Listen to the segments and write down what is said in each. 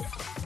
Yeah.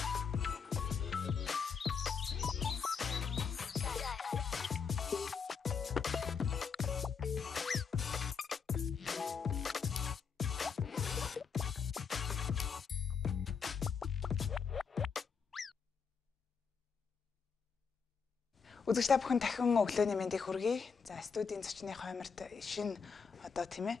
Үзэгч та бүхэн дахин өглөөний мэндийг хүргэе. За студийн зочны хойморт шинэ одоо тийм ээ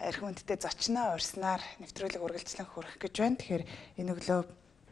эрх хүндтэй зочноо урьснаар нэвтрүүлэг үргэлжлэн хүрэх гэж байна. Тэгэхээр энэ өглөө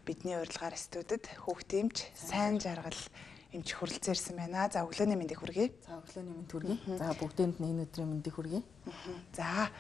бидний урилгаар студид хүүхдэмч сайн жаргал эмч хүрэлцээрсэн байна. За өглөөний мэндийг хүргэе. За өглөөний мэнд хүргэе. За бүгдээнд нь энэ өдрийн мэндийг хүргэе. За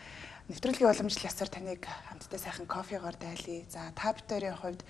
нэвтрүүлгийн уламжлал ясаар таныг хамтдаа сайхан кофегоор дайлъя. За та бүхэн хувьд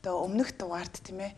одоо өмнөх дугаард тийм ээ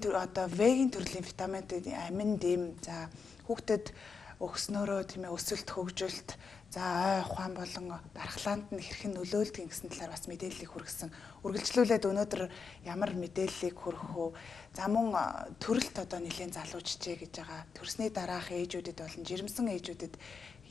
төр одоо вегийн төрлийн витаминууд амин дэм за хүүхдэд өгснөөрөө тийм ээ өсөлт хөгжилт за ой ухаан болон дархлаанд нь хэрхэн нөлөөлдөг гэсэн талаар бас мэдээллийг хүргэсэн. Үргэлжлүүлээд өнөөдөр ямар мэдээллийг хүргэх үү? За мөн төрөлт одоо нэлийн залуучжээ гэж байгаа. Төрсний дараах ээжүүдэд болон жирэмсэн ээжүүдэд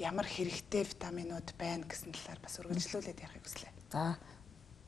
ямар хэрэгтэй витаминууд байна гэсэн талаар бас үргэлжлүүлээд ярихыг хүслээ. За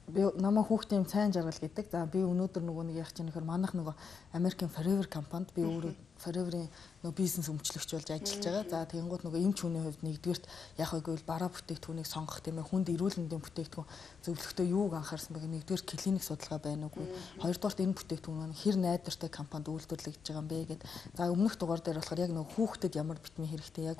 би намаа хүүхдийн сайн жаргал гэдэг. За би өнөөдөр нөгөө нэг яах чинь нөхөр манах нөгөө Америкийн Forever компанид би өөрөө Forever-ийн нөгөө бизнес өмчлөгч болж ажиллаж байгаа. За тэгэнгუთ нөгөө эмч хүний хувьд нэгдүгürt яг гэвэл бараа бүтээгдэхүүнийг сонгох тийм ээ хүнд эрүүл мэндийн бүтээгдэхүүн зөвлөхдөө юуг анхаарсан бэ? Нэгдүгээр клиник судалгаа байна уугүй. Хоёрдугаарт энэ бүтээгдэхүүн нь хэр найдвартай компанид үйлдвэрлэгдэж байгаа юм бэ гэд. За өмнөх дугаар дээр болохоор яг нөгөө хүүхдэд ямар витамин хэрэгтэй, яг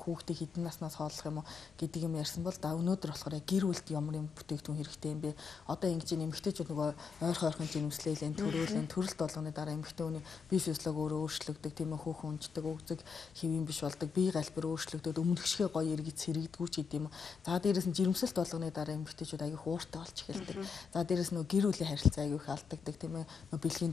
хүүхдийг хэдэн наснаас хооллох юм уу гэдэг юм ярьсан бол да өнөөдөр болохоор яг гэр бүлд ямар юм бүтээгдэхүүн хэрэгтэй юм бэ? Одоо ингэж нэмэгтэйчүүд нөгөө ойр хойрхон жимслээлэн төрөөлэн төрөлт болгоны дараа эмэгтэй хүний бие физиологи өөрөө өөрчлөгдөг тийм ээ хүүхэн унждаг, өгзөг хэвийн биш болдог, бие галбир өөрчлөгдөд өмнөхшгөө гоё эргэж сэрэгдгүү ч гэдэм юм. За дээрэс нь жирэмсэлт болгоны дараа эмэгтэйчүүд аягүй хууртай болж эхэлдэг. За дээрэс нь гэр бүлийн харилцаа аягүй их алдагддаг тийм ээ. Бэлгийн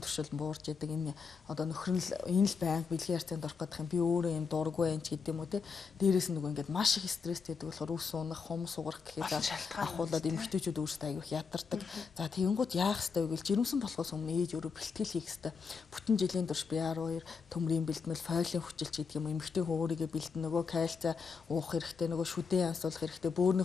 туршил буурж идэг энэ одоо нөхөр нь энэ л байнг бэлгийн харьцаанд орох гэдэг юм. Би өөрөө юм дургүй байх гэдэг юм уу тий. Дээрэс нь нөгөө ингээд маш их стресстэй байдаг болохоор ус унах, хум сугарах гэхэд ахуулаад эмэгтэйчүүд өөрсдөө аягүй их ядардаг. За тэгэнгүүт яах вэ гэвэл жирэмсэн болохоос өмнө ээж өөрөө бэлтгэл хийх ёстой. Бүтэн жилийн турш BR2 төмрийн бэлтгэл, фойлын хүчилч гэдэг юм эмэгтэй хүн өөрийгөө бэлдэн нөгөө кальци уух хэрэгтэй, нөгөө шүдэн янсуулах хэрэгтэй, бөөрийн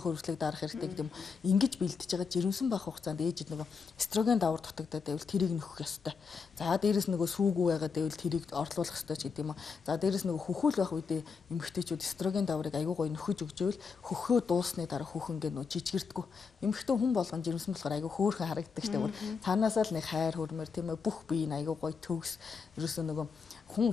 хөрвслийг дарах хэрэгтэй гэдэг юм. Ингиж бэлдэж байгаа жирэмсэн байх хугацаанд ээжид нөгөө эстроген давар дутагдаад байвал тэрийг нөхөх ёстой. За дээрэс нөгөө сүүгүү байгаад байвал тэрийг орлуулах ёстой ч гэдэг юм. За дээрэс нөгөө хөхүүл байх үедээ эмэгтэйчүүд эстроген даврыг аягүй гоё нөхөж өгжөөл хөхөө дуусны дараа хүүхэн гээ нөө жижигэрдэггүй. Эмэгтэй хүн болгон жирэмсэн болохоор аягүй хөөрхөн харагддаг шүү дээ. Цаанаасаа л нэг хайр хөрмөр тийм ээ бүх бие нь аягүй гоё төгс ерөөсөө нөгөө хүн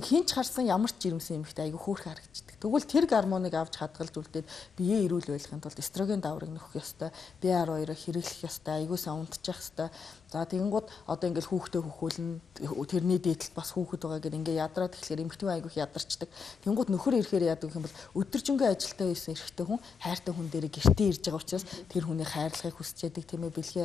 хинч харсан ямар ч жирэмсэн эмэгтэй айгүй хөөрхөн харагддаг. Тэгвэл тэр гармоныг авч хадгалж үлдээд биеэ эрүүл байхын тулд эстроген даврыг нөхөх ёстой, B12-ыг хэрэглэх ёстой, айгуусаа унтчих ёстой. За тэгэнгүүт одоо ингээл хүүхдээ хөхүүлнэ, тэрний дээдэлт бас хүүхэд байгаа гэдэг ингээ ядраад эхлэхээр эмэгтэй айгүйх ядарчдаг. Тэнгүүт нөхөр ирэхээр яадаг юм бол өдөржингөө ажилтаа байсан эрэгтэй хүн хайртай хүн дээрээ гэртээ ирж байгаа учраас тэр хүний хайрлахыг хүсчээдэг тийм ээ бэлгийн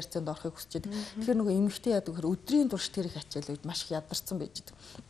харьцаанд орохыг хүсчээдэг. Тэгэхээр нөгөө эмэгтэй яадаг гэхээр өдрийн турш тэр их ачаал үед маш их ядарсан байж байгаа.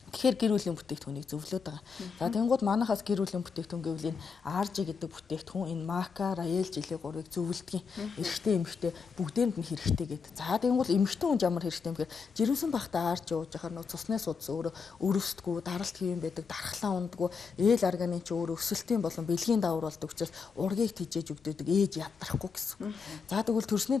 Тэгэхээр гэр бүлийн бүтээгдэхүүнийг зөвлөд байгаа. За тэнгууд манахаас гэр бүлийн бүтээгдэхүүн гэвэл энэ RG гэдэг бүтээгдэхүүн энэ мака, райл жилийн гурвыг зөвлөдгийн эрэгтэй эмэгтэй бүгдээнд нь хэрэгтэй гэдэг. За тэнгууд эмэгтэй хүн ямар хэрэгтэй юм гэхээр жирэмсэн бахта RG ууж яхаар нөө цусны судас өөрөө өрөвсдгүү, даралт хэвэн байдаг, дархлаа ундгүү, ээл органын ч өөр өсөлтийн болон бэлгийн давар болдог учраас ургийг тижээж өгдөг ээж ядрахгүй гэсэн. За тэгвэл төрсний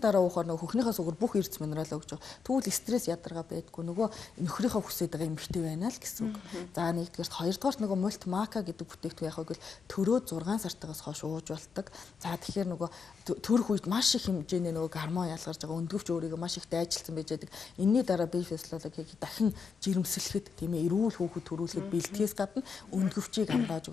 дараа уухаар нөө хөхнийхээ сугар бүх эрдэс минерал байгаа. Тэгвэл стресс ядаргаа байдгүй. Нөгөө нөхрийнхөө хүсэж байгаа эмэгтэй байна л гэсэн үг. За нэгдүгээрт хоёрдугаарт нөгөө мультимака гэдэг бүтээгдэхүүн яг хөө төрөө 6 сартаас хойш ууж болдог. За тэгэхээр нөгөө төрөх үед маш их хэмжээний нөгөө гормон ялгарч байгаа өндгөвч өөрийгөө маш их дайжилсан байж байдаг. Энийний дараа бие физиологийг дахин жирэмслэхэд тийм ээ эрүүл хүүхэд төрүүлэхэд бэлтгэхээс гадна өндгөвчийг амрааж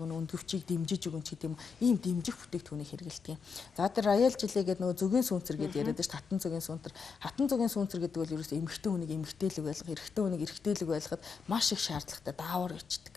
өгнө, өндгөвчийг дэмжиж өгнө ч гэдэг юм. Ийм дэмжих бүтээгдэхүүнийг хэрэгэлдэг. За тэр роял жилээ гэдэг нөгөө зөгийн сүнцэр гэдээ яриад ш татан зөгийн сүнцэр. Хатан зөгийн сүнцэр гэдэг бол ерөөс эмгхтэй хүнийг эмгхтэйлэг байлгах, эрэгтэй хүнийг эрэгтэйлэг байлгахад маш их шаардлагатай даавар ичдэг.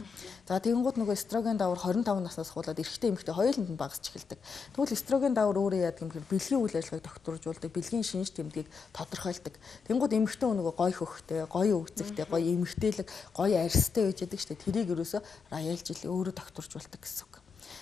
За тэгэнгუთ нөгөө эстроген даавар 25 наснаас хуулаад эрэгтэй эмгхтэй хоёуланд нь багасч эхэлдэг. Тэгвэл эстроген даавар өөрөө яадаг юм гэхээр бэлгийн үйл ажиллагааг докторжуулдаг, бэлгийн шинж тэмдгийг тодорхойлдог. Тэнгууд эмэгтэй нөгөө гой хөхтэй, гоё өгцөгтэй, гоё эмэгтэйлэг, гоё арьстай байж яадаг штэ. Тэрийг ерөөсө роял жил өөрөө докторжуулдаг гэсэн үг.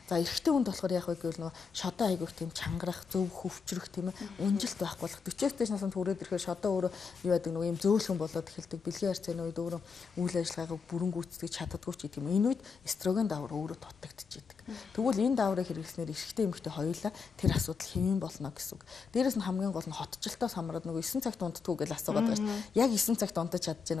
За эрэгтэй хүнд болохоор яг гэвэл нөгөө шодоо айгүйх тийм чангарах, зөв хөвчрөх тийм ээ унжилт байхгүй болох. 40-өөс насанд хүрээд ирэхээр шодоо өөрөө юу яадаг нөгөө юм зөөлхөн болоод эхэлдэг. Бэлгийн харьцааны үед өөрөө үйл ажиллагаагаа бүрэн гүйцэтгэж чаддаггүй ч гэдэг юм. Энэ үед эстроген давар өөрөө дутагдчихэдэг. Тэгвэл энэ дааврыг хэрэглэснээр эрэгтэй эмэгтэй хоёулаа тэр асуудал хэвэн болно гэсэн үг. Дээрээс нь хамгийн гол нь хотчлолтоо самраад нөгөө 9 цагт унтдаггүй гэж асуугаад байгаа шүү. Яг 9 цагт унтаж чадж байгаа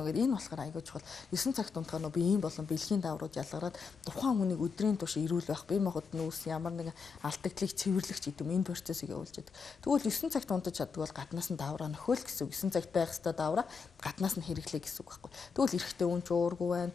нүгээр энэ болохоор айгүй чухал. 9 цагт унтахаар нөгөө биеийн болон бэлгийн дааврууд ялгараад тухайн хүнийг өдрийн турш ирүүл байх, бие махбод нүүс ямар нэгэн алдагдлыг цэвэрлэгч гэдэг юм энэ процессыг явуулж байдаг. Тэгвэл 9 цагт унтаж чаддаг бол гаднаас нь даавраа нөхөөл гэсэн үг. 9 цагт байх хэвээр даавраа гаднаас нь хэрэглэе гэсэн үг байхгүй. Тэгвэл эрэгтэй хүн ч уургүй байна.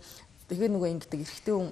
Тэгэхээр нөгөө ингэдэг эрэгтэй хүн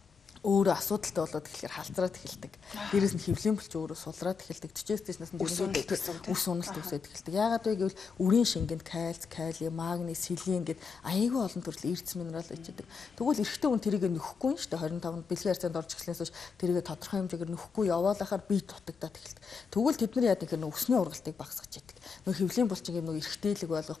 өөрөө асуудалтай болоод тэгэхээр халтраад эхэлдэг. Дээрээс нь хөвлийн булч өөрөө сулраад эхэлдэг. Төчөөс дэснээс нь дөрөвдөө үс уналт үсээд эхэлдэг. Яагаад вэ гэвэл үрийн шингэнд кальц, калий, магний, селен гэд аягүй олон төрлийн эрдэс минерал ичдэг. Тэгвэл эрэгтэй хүн тэрийг нөхгүй нь шүү дээ 25-нд бэлгийн харьцаанд орж эхлээс хойш тэрийг тодорхой хэмжээгээр нөхгүй яваалахаар бие дутагдаад эхэлдэг. Тэгвэл тэд нар яа гэхээр өсний ургалтыг багасгаж яадаг. Нөх хөвлийн булчингийн нөх эрэгтэйлэг болгох,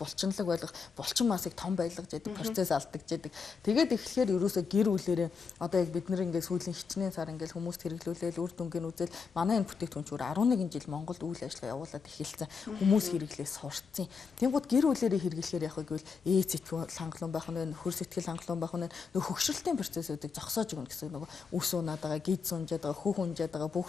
булчинлаг болгох, булчин масыг том байлгаж яадаг, процесс алдагдж яадаг. Тэгээд эхлэхээр ерөөсө гэр бүлэрээ одоо яг бид нар ингээд сүүлийн хичнээн сар ингээд хүмүүст хэрэглүүлээл үр дүнгийн үзэл манай энэ бүтээгдэхүүн чүр 11 жил Монголд үйл ажиллагаа явуулаад эхэлсэн хүмүүс хэрэглээс сурцсан. Тэнгууд гэр бүлэрээ хэрэглэхээр яг гэвэл ээ сэтгэл хангалуун байх нь нөхөр сэтгэл хангалуун байх нь нөх хөгшрөлтийн процессуудыг зогсоож өгнө гэсэн нөгөө үс унаад байгаа, гид сунжаад байгаа, хүүх унжаад байгаа, бүх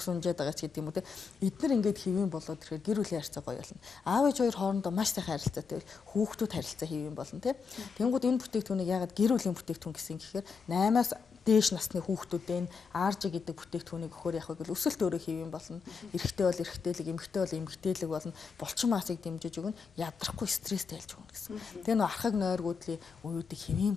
сунжаад байгаа ч гэдэг юм уу те. Эднэр ингээд хэвэн болоод ирэхээр гэр бүлийн харьцаа гоё болно. Аав ээж хоёр хоорондоо маш сайхан харилцаатай байл хүүхдүүд харилцаа хэвэн болно те. Тэнгууд энэ бүтээгдэхүүнийг ягаад гэр бүлийн бүтээгдэхүүн гэсэн гэхээр 8-аас дээш насны хүүхдүүдээ аарж гэдэг бүтээгдэхүүнийг өгөхөр яг бол өсөлт өөрөө хийвэн болно. Эрэгтэй бол эрэгтэйлэг, эмэгтэй бол эмэгтэйлэг болно. Булчин масыг дэмжиж өгнө. Ядрахгүй стресстэй хэлж өгнө гэсэн. Тэгээ нөө архаг нойргуудлын уюудыг хэвэн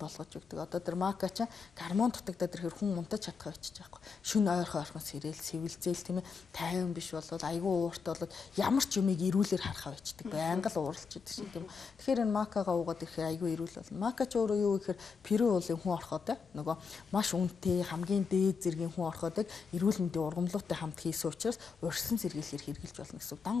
болгож өгдөг. Одоо тэр мака ч гормон дутагдаад ирэхээр хүн мунтаж чадхаа очиж байхгүй. Шүн ойрхон ойрхон сэрэл, сэвэлзээл тийм ээ тайван биш болоод айгүй ууртай болоод ямар ч юмыг ирүүлэр харахаа очдөг. Байнга л ууралж идэг шиг тийм. Тэгэхээр энэ макагаа уугаад ирэхээр айгүй ирүүл болно. Мака ч өөрөө юу гэхээр перу уулын хүн орхоод нөгөө маш үнэтэй хамгийн дээд зэргийн хүн ороход эрүүл мэндийн ургамлуутай хамт хийсэн учраас урьдсан сэргийлэлээр хэрэгжилж болно гэсэн. Дан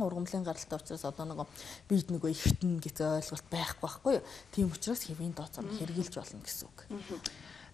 ургамлын гаралтай учраас одоо нөгөө бид нөгөө ихтэн гэж ойлголт байхгүй байхгүй юу? Тийм учраас хэвийн дооцор хэрэгжилж болно гэсэн үг.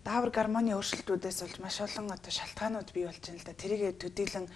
Даавар гормоны өөрчлөлтүүдээс болж маш олон одоо шалтгаанууд бий болж байна л да. Тэрийг төдийлөн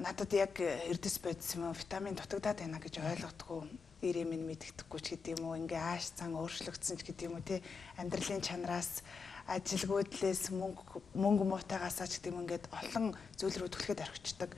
надад яг эрдэс бодис юм витамин дутагдаад байна гэж ойлгодгоо ирээ минь мэддэхгүй ч гэдэг юм уу ингээ ааш цан өөрчлөгдсөн ч гэдэг юм уу те амьдралын чанараас ажилгүйдлээс мөнгө мөнгө муутайгаасаа ч гэдэг юм ингээд олон зүйл рүү түлхээд орхичдаг.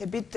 Тэгээ бид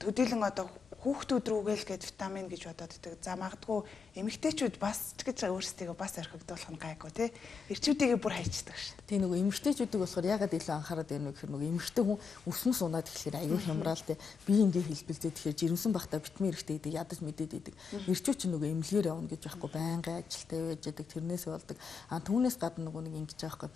төдийлөн одоо хүүхдүүд рүүгээ л гээд витамин гэж бодоод байдаг. За магадгүй эмэгтэйчүүд бас ч гэж өөрсдийгөө бас орхигдуулах нь гайгүй тий. Ирчүүдийгээ бүр хайчдаг шүү дээ. Тий нөгөө эмэгтэйчүүдийг болохоор ягаад илүү анхаарал ярина гэхээр нөгөө эмэгтэй хүн өсмөс унаад ихлээр аюу хямраал тий. Би ингээ хэлбэлзээ тэгэхээр жирэмсэн бахта битмээ эрэхтэй идэг ядаж мэдээд идэг. Ирчүүд ч нөгөө эмнэлгээр явна гэж байхгүй байнгын ажилтай байж яадаг тэрнээс болдог. А түүнээс гадна нөгөө нэг ингэж байхгүй.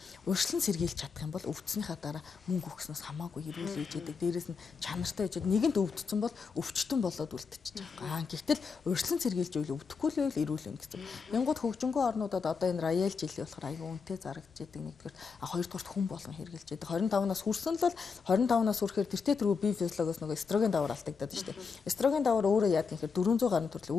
Өршлөн сэргийлж чадах юм бол өвдснийхаа дараа мөнгө өгснөөс хамаагүй хэрүүл ээж яадаг. Дээрээс нь чанартай ээж нэгэнд өвдсөн бол өвчтөн болоод үлдчихэж байгаа. Аа гэтэл урьдчилан сэргийлж үйл өвдөхгүй л ирүүлэн гэсэн. Янгууд хөгжингөө орнуудад одоо энэ роял жилийн болохоор аягүй үнэтэй зарагдж идэг нэгдүгээр а хоёрдугаарт хүн болгон хэрглэж идэг. 25-наас хүрсэн л бол 25-наас хүрэхээр тэртээ тэргүй бие физиологоос нөгөө эстроген давар алдагдаад дээ. Эстроген давар өөрөө яадаг гэхээр 400 гаруй төрлийн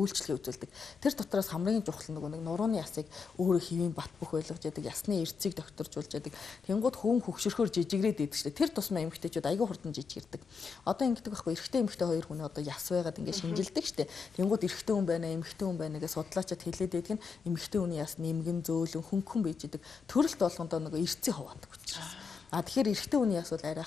үйлчлэгээ үзүүлдэг. Тэр дотроос хамгийн чухал нөгөө нэг нурууны ясыг өөрөө хэвийн бат бөх байлгаж яадаг. Ясны эрцгийг докторжуулж яадаг. Тэнгууд хүн хөгшөрхөөр жижигрээд идэг шүү дээ. Тэр тусмаа эмэгтэйчүүд аягүй хурдан жижигэрдэг. Одоо ингэдэг байхгүй эрэгтэй эмэгтэй хоёр хүн одоо яс байгаад ингээд шинжилдэг штэ. Тэнгууд эрэгтэй хүн байна, эмэгтэй хүн байна гэж судлаачид хэлээд байдаг нь эмэгтэй хүний яс нэмгэн зөөлөн хөнгөн байж идэг. Төрөлт болгондоо нөгөө эрцээ хуваадаг учраас. А тэгэхээр эрэгтэй хүний яс бол арай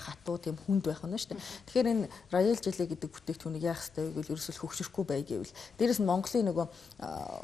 хатуу тийм хүнд байх нь шүү дээ. Тэгэхээр энэ роял жилэ гэдэг бүтээгдэхүүнийг яах хэрэгтэй вэ гэвэл ерөөсөл хөгшөрөхгүй бай гэвэл дээрэс нь Монголын нөгөө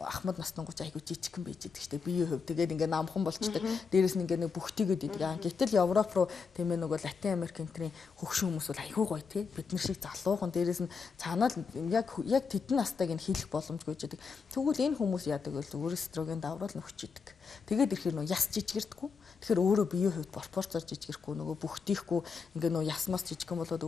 ахмад насны гуч айгуу жижигхэн байж идэг шүү дээ. Биеийн хөв тэгээд ингээ намхан болчдаг. Дээрэс нь ингээ нэг бүхтийгэд идэг. Гэтэл Европ руу тийм ээ нөгөө Латин Америк энтрийн хөгшин хүмүүс бол айгүй гоё тий. Бид нар шиг залуухан дээрэс нь цаанаа л яг яг тэдэн настайг нь хийх боломжгүй байдаг. Тэгвэл энэ хүмүүс яадаг вэ? Зүгээр строген даврал нөхч идэг. Тэгээд ирэхээр нөгөө яс жижигэрдэггүй Тэгэхээр өөрөө биеийн хувьд пропорцоор жижигэрхгүй нөгөө бүхтийхгүй ингээ нөгөө ясмас жижигхэн болоод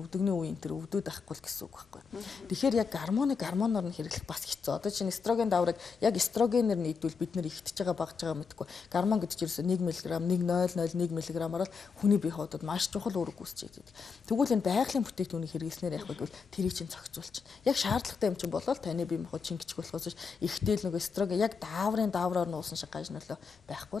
өвдөгний үеийн тэр өвдөд байхгүй л гэсэн үг байхгүй. Тэгэхээр яг гормоны гормоноор нь хэрэглэх бас хэцүү. Одоо чинь эстроген давраг яг эстрогенээр нийтвэл бид нэр ихтэж байгаа багж байгаа мэдгүй. Гормон гэдэг чинь 1 мг 1.001 мг-аар л хүний бие хоодод маш чухал үүрэг үүсчихэд байдаг. Тэгвэл энэ байгалийн бүтээгдэхүүнийг хэрэглэснээр яг гэвэл тэрийг чинь зохицуулж. Яг шаардлагатай юм чинь болол таны бие махбод чингчих болохоос ихтэл нөгөө эстроген яг дааврын даавраар нуусан шиг гажнолоо байхгүй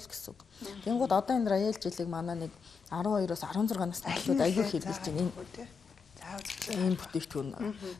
л гэсэн үг. Тэнгүүд одоо Александра Аяль жилиг манай нэг 12-оос 16 настай хүмүүс аягүй хэрэгжилж байна. Энэ бүтээгдэхүүн.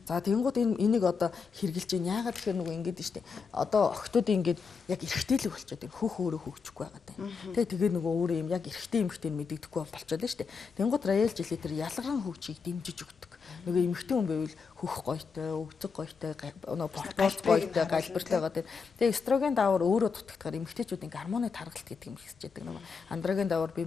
За тэгэнгүүт энэ энийг одоо хэрэгжилж байна. Яагаад тэгэхээр нөгөө ингэдэг штеп. Одоо охтууд ингэж яг эргэтэй л болчиход байна. Хөх өөрөө хөгжихгүй байгаа даа. Тэгээ тэгээ нөгөө өөрөө юм яг эргэтэй юм хтэй мэдэгдэхгүй болчиход штеп. Тэнгууд Раяль жилиг тэр ялгархан хөгжийг дэмжиж өгдөг нөгөө эмэгтэй хүн байвал хөх гойтой, өвдөг гойтой, портболт гойтой, галбиртай байгаа. Тэгээ эстроген даавар өөрөө дутагдахаар эмэгтэйчүүдийн гормоны таргалт гэдэг юм ихсэж яадаг нөгөө андроген даавар бие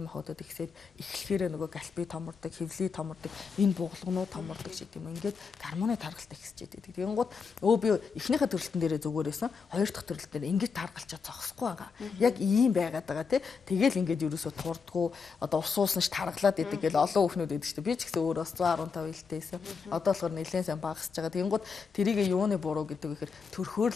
махбодод ихсээд эхлэхээр нөгөө галпи томордог, хевли томордог, энэ бугалгнууд томордог гэдэг юм. Ингээд гормоны таргалт ихсэж яадаг. Тэгэнгუთ өө би эхнийхээ төрөлтөн дээрээ зүгээрээсэн хоёр дахь төрөлт дээр ингээд таргалчаа зогсохгүй байгаа. Яг ийм байгаад байгаа тий. Тэгэл ингээд ерөөсө турдгуу одоо ус уусна ш таргалаад идэг гэл олон хүүхнүүд идэг шүү. Би ч гэсэн өөрөө 115 тийм. Одоо болохоор нэлээд сайн багасч байгаа. Тэгэнгүүт тэрийг юуны буруу гэдэг ихэр төрхөөр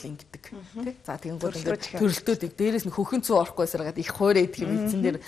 л ингэдэг. Тийм. За тэгэнгүүт төрөлтөөд дээрээс нь хөхөн цүү орохгүй байсараад их хуурай идэх юм эцэн дээр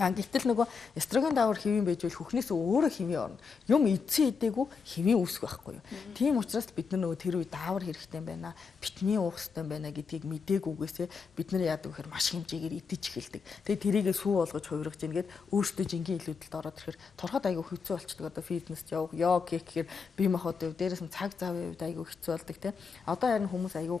А гэтэл нөгөө эстроген даавар хэвийн байж бол хөхнөөс өөрөө хэвийн орно. Юм эзэн идээгүй хэвийн үүсэх байхгүй юу. Тийм учраас бид нар нөгөө тэр үе даавар хэрэгтэй байна. Витамин уух хэрэгтэй байна гэдгийг мдэггүйгээсээ бид нар яадаг гэхээр маш хэмжээгээр идэж эхэлдэг. Тэгээ тэрийгээ сүү болгож хувиргаж ингээд өөртөө жингийн илүүдэлд ороод ирэхээр турхад айгүй хэцүү болчихдог. Одоо фитнес явах, йог хийх гэхээр бие махбодын хувьд дээрээс нь цаг завын хувьд айгүй хэцүү болдог те. Одоо харин хүмүүс айгүй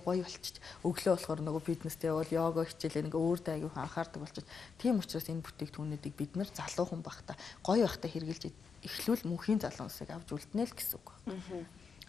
гоё болчих. Өглөө болохоор нөгөө фитнест явбал йога хичээлээ ингээ өөртөө айгүй анхаардаг болчих. Тийм учраас энэ бүтээгдэхүүн түүнүүдийг бид нар залуу хүн байхдаа гоё байхдаа хэрглэж эхлүүл мөнхийн залуу усыг авч үлднэ л гэсэн үг.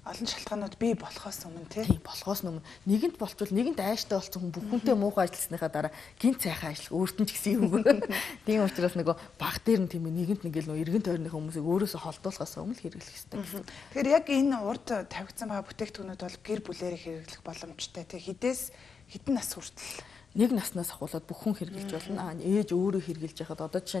Олон шалтгаанууд бий болохоос өмнө тийм болохоос өмнө нэгэнт болчвол нэгэнт айштай болсон хүн бүх хүнтэй муухай ажилласныхаа дараа гинт сайхан ажил өөртөө ч гэсэн юм. Тийм учраас нөгөө баг дээр нь тийм нэгэнт нэгэл нөгөө эргэн тойрныхаа хүмүүсийг өөрөөсөө холдуулахаас өмнө хэрэглэх хэрэгтэй гэсэн. Тэгэхээр яг энэ урд тавигдсан байгаа бүтээгдэхүүнүүд бол гэр бүлэрээ хэрэглэх боломжтой. Тэгээ хідээс хідэн нас хүртэл нэг наснаас ахуулаад бүх хүн хэрглэж болно. Ээж өөрөө хэрглэж яхад одоо жишээ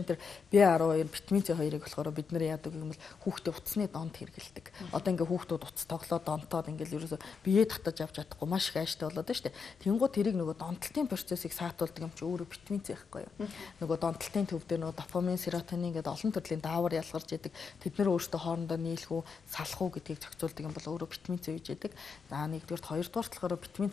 нь тэр B12 витамин C2-ыг болохоор бид нэр яадаг юм бол хүүхдээ утасны донд хэргэлдэг. Одоо ингээ хүүхдүүд утас тоглоод донтоод ингээл ерөөсө бие татаж авч чадахгүй маш их ааштай болоод дээ. Тэнгүү тэрийг нөгөө донтолтын процессыг саатуулдаг юм чи өөрөө витамин C ихгүй юу. Нөгөө донтолтын төв дээр нөгөө дофамин, серотонин гэдэг олон төрлийн даавар ялгарч идэг. Тэд нар өөрсдөө хоорондоо нийлэх үү, салах уу гэдгийг зохицуулдаг юм бол өөрөө витамин C үйж идэг. За нэгдүгээр хоёрдугаар болохоор витамин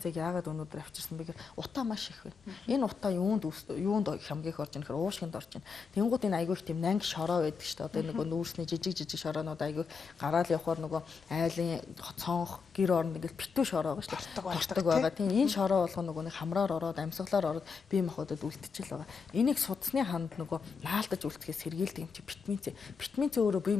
C-г яагаад өнөөдөр авчирсан бэ гэхээр утаа маш их байна. Энэ утаа юунд юунд хамгийн их орж ийн гэхээр уушгинд орж ийн. Тэнгууд энэ айгүй их тийм нанг шороо байдаг шүү дээ. Одоо нөгөө нүүрсний жижиг жижиг шороонууд айгүй гараал явахаар нөгөө айлын цонх гэр орно гэж битүү шороо байгаа шүү дээ. Тортог байгаа. Тийм энэ шороо болгоо нөгөө нэг хамраар ороод амьсгалаар ороод бие махбодод үлдчихэл байгаа. Энийг судасны ханд нөгөө наалдаж үлдэхээс сэргийлдэг юм чи витамин С. Витамин С өөрөө бие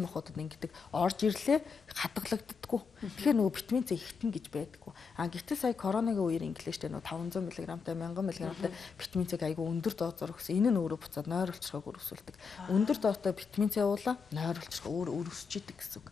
махбодод ингэдэг орж ирлээ хадгалагддаггүй. Тэгэхээр нөгөө витамин С ихтэн гэж байдаггүй. А гэтэл сая коронагийн үеэр инглиш тэ нөгөө 500 мг-тай 1000 мг-тай витамин С айгүй өндөр дозоор өгсөн. Энэ нь өөрөө буцаад нойр улчрахыг өрөвсүүлдэг. Өндөр дозтой витамин С уула нойр улчрах өөр өрөвсөж идэг гэсэн үг.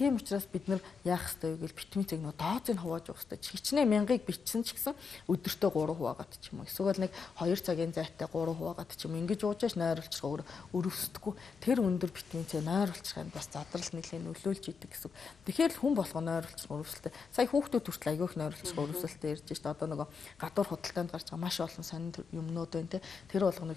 Тийм учраас бид нар яах ёстой вэ гэвэл витамин С-г нөө доозыг хувааж явах ёстой. Хичнээн мянгаыг бичсэн ч гэсэн өдөртөө 3 хуваагаад ч юм уу. Эсвэл нэг 2 цагийн зайтай 3 хуваагаад ч юм ингэж уужааш нойр улчрах өөр өрөвсдөггүй. Тэр өндөр витамин С нойр улчрахыг бас задрал нэлээд нөлөөлж идэг гэсэн. Тэгэхээр л хүн болгоо нойр улчрах өрөвсөлтэй. Сая хүүхдүүд хүртэл аягүйх нойр улчрах өрөвсөлтэй ирж шít. Одоо нөгөө гадуур худалдаанд гарч байгаа маш олон сонин юмнууд байна те. Тэр болгоныг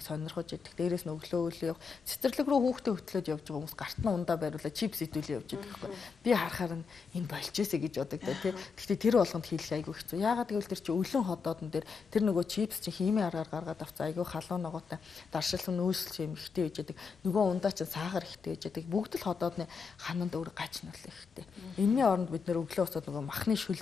сонирхож идэх. Дээрээс нь өглөө өглөө явах. Цэцэрлэг рүү хүүхдээ хөтлөөд явж байгаа хүмүүс гарт нь ундаа байруулаад чипс идүүлээ явж идэх байхгүй. Би харахаар нь энэ болчихсэй гэж бодог да тий. Гэхдээ тэр болгонд хийх айгүй хэцүү. Яагаад гэвэл тэр чи өлөн ходоодн дээр тэр нөгөө чипс чи химийн аргаар гаргаад авцаа айгүй халуун ногоотой даршилсан нөөцл юм ихтэй байж байдаг. Нөгөө ундаа чи сахар ихтэй байж байдаг. Бүгд л ходоодны хананд өөр гач нөл ихтэй. Энийний оронд бид нөр өглөө усаад нөгөө махны шүл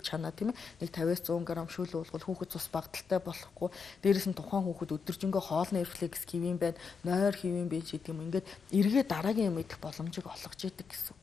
чанаа тийм ээ. Нэг 50-аас 100 г шүл уулгал хүүхэд цус багталтай болохгүй. Дээрээс нь тухайн хүүхэд өдөржингөө хоолны рефлекс хэвэн байна, нойр хэвэн байж гэдэг юм. Ингээд эргээ дараагийн юм идэх боломжийг олгож идэг гэсэн үг.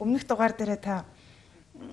Өмнөх дугаар дээрээ та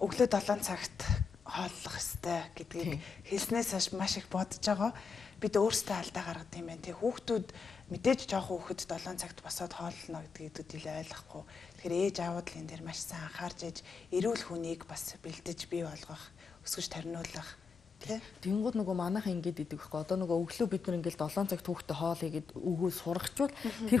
өглөө 7 цагт хооллох ёстой гэдгийг хэлснээс хойш маш их бодож байгаа. Бид өөрсдөө алдаа гаргад юм байна. Тэг хүүхдүүд мэдээж жоох хүүхэд 7 цагт босоод хооллоно гэдгийг дээл ойлгохгүй. Тэгэхээр ээж аауд л энэ дээр маш сайн анхаарч ээж эрүүл хүнийг бас бэлдэж бий болгох, өсгөж тарниулах Тэнгууд нөгөө манайхан ингэж идэг байхгүй. Одоо нөгөө өглөө бид нар ингээл 7 цагт хүүхдээ хоол игээд өгөө сургачвал тэр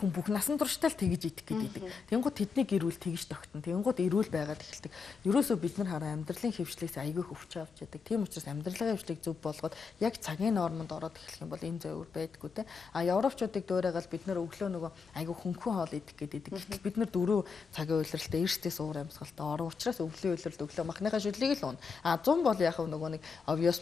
хүн бүх насан туршдаа л тэгж идэх гээд идэг. Тэнгууд тэдний гэрүүл тэгж тогтно. Тэнгууд эрүүл байгаад эхэлдэг. Ерөөсөө бид нар хараа амьдралын хөвчлээс айгүй өвч авч яадаг. Тийм учраас амьдралын хөвчлийг зөв болгоод яг цагийн нормонд ороод эхлэх юм бол энэ зөвөр байдаггүй те. А европчуудыг дуурайгаад бид нар өглөө нөгөө айгүй хөнгөн хоол идэх гээд идэг. Гэтэл бид нар дөрөв цагийн уйлралтай эрсдээ суур амьсгалтай орон учраас өвлийн уйлралд өглөө махныхаа шүдлийг л уун. А 100 бол яг нөгөө нэг obvious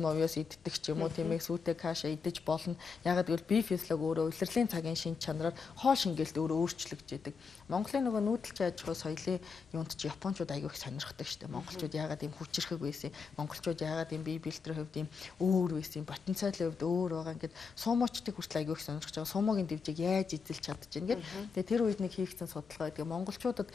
мовёс иддэг ч юм уу тийм ээ сүйтэй каша идэж болно. Ягаад гэвэл би физиолог өөрөө улирлын цагийн шин чанараар хоол шингээлт өөрөө өөрчлөгдөж идэг. Монголын нөгөө нүүдэлчин аж ахуй соёлын юунд ч японочууд аягүй их сонирхдаг шүү дээ. Монголчууд ягаад ийм хүчрэхэг байсан, монголчууд ягаад ийм бие бэлтрэх хувьд ийм өөр байсан, потенциалын хувьд өөр байгаа ингээд суумочдыг хүртэл аягүй их сонирхож байгаа. Суумогийн дивжийг яаж эзэлж чадчих юм гээд. Тэгээ тэр үед нэг хийгдсэн судалгаа гэдэг монголчуудад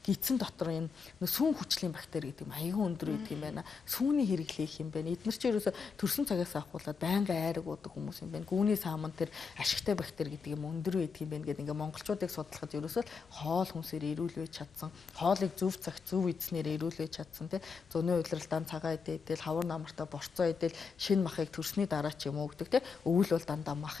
гидсэн дотор энэ сүүн хүчлийн бактери гэдэг юм аягүй өндөр байдаг юм байна. Сүүний хэрэглэх юм байна. Эдгээр чинь ерөөсө төрсэн цагаас авахуулаад байнга айраг уудаг хүмүүс юм байна. Гүүний сааман тэр ашигтай бактери гэдэг юм өндөр байдаг юм байна гэдэг ингээ монголчуудыг судлахад ерөөсө хоол хүнсээр ирүүлвэж чадсан, хоолыг зөв цагт зөв эзнээр ирүүлвэж чадсан тий. Зөний уйлралдаан цагаа идэл хавар намартаа борцоо идэл шин махыг төрсний дараа ч юм уу гэдэг тий. Өвөл бол дандаа мах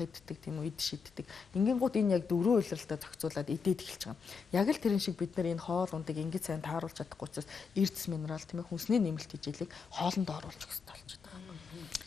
иддэг тийм үү, идэж иддэг. Ингэнгүүт энэ яг дөрөв уйлралтаа зохицуулаад идээд эхэлж байгаа. Яг л тэрэн шиг бид нар энэ хоол ундыг ингэж сайн тааруулж чадахгүй учраас эрдэс минерал тийм ээ хүнсний нэмэлт хичээлийг хоолнд оруулж хэрэгтэй болж байна.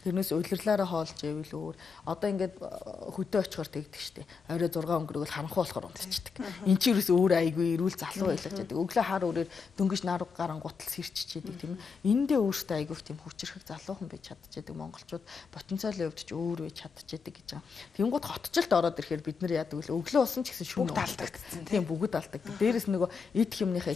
Тэрнээс удирлаараа хоолж ивэл өөр. Одоо ингээд э, хөдөө очихоор тэгдэг штеп. Орой 6 өнгөрөөл харанхуу болохоор унтчихдаг. Энд чи ерөөс өөр айгүй ирүүл залуу байлаач гэдэг. Өглөө хар өрөөр дөнгөж нар гаран гутал сэрччихэдэг тийм ээ. Эндээ өөртөө айгүй тийм хүчрэх залуухан байж чадчихэдэг. Монголчууд потенциалын хувьд ч өөр байж чадчихэдэг гэж байгаа. Тэнгууд хотчлт ороод ирэхээр бид нар яадаг вэ? Өглөө усан ч гэсэн шүүн алдагдсан. Тийм бүгд алдагддаг. Дээрээс нөгөө эд хэмнийхээ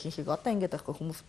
ихэнхийг одоо ингээд байхгүй хүмүүс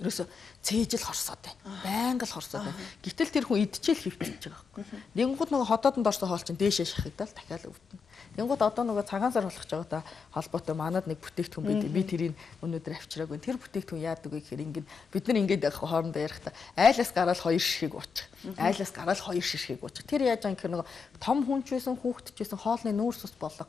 ерөөсө цээжил хорсоод байна. Байнга л хорсоод байна. Гэтэл тэр хүн идчихэл хөвчөж байгаа байхгүй. Нэнгууд нөгөө ходоодонд орсон хоол чинь дээшээ шахагдал дахиад өвдөн. Тэнгууд одоо нөгөө цагаан сар болох та холбоотой манад нэг бүтээгдэхүүн байдаг. Би тэрийг өнөөдөр авчираагүй. Тэр бүтээгдэхүүн яадаг вэ гэхээр ингээд бид нар ингээд хоорондоо ярихдаа айлаас гараад хоёр шишгийг уучих. Айлаас гараад хоёр шишгийг уучих. Тэр яаж байгаа гэхээр нөгөө том хүн ч байсан хүүхэд ч байсан хоолны нүүрс ус боллоо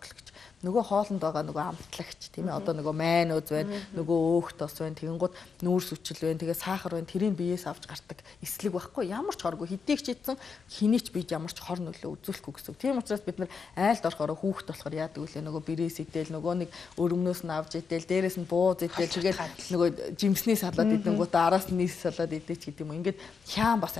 гэж нөгөө хоолнд байгаа нөгөө амтлагч тийм ээ одоо нөгөө майн үз байна нөгөө өөхт ос байна тэгэнгუთ нүүрс үчил байна тэгээ сахар байна тэрийг биеэс авч гардаг эслэг байхгүй ямар ч хоргүй хэдийг ч ийдсэн хэний ч бие ямар ч хор нөлөө үзүүлэхгүй гэсэн. Тийм учраас бид нар айлд орохоор хүүхд болохоор яадаг үлээ нөгөө бирээс идэл нөгөө нэг өрөмнөөс нь авч идэл дээрэс нь бууз идэл тэгээд нөгөө жимсний салаад идэнгүүт араас нь нийс салаад идэж гэдэг юм. Ингээд хяан бас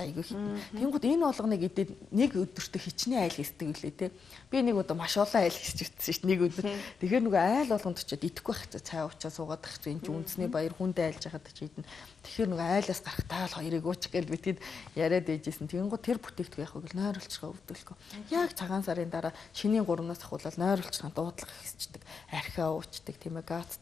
айгүй. Тэнгүүд энэ болгоныг идээд нэг өдөртөө хичнээн айл хийсдэг үлээ те. Би нэг удаа маш олон айл хийсэж утсан шүү дээ. Нэг өдөр. Тэгэхээр нөгөө айл болгонд очиод идэхгүй байх цаа цай уучаа суугаад байх чинь энэ үндэсний баяр хүндээ айлж яхад ч идэнэ. Тэгэхээр нөгөө айлаас гарахтаа л хоёрыг уучих гэж битгэд яриад ээжсэн. Тэгэнгүүт тэр бүтээгдэхүүн яах вэ? Нойролцгоо өвдөлгөө. Яг цагаан сарын дараа шинийн 3-наас ахуулаад нойролцгоо дуудлага хийсчдэг. Архиа уучдаг тийм ээ гац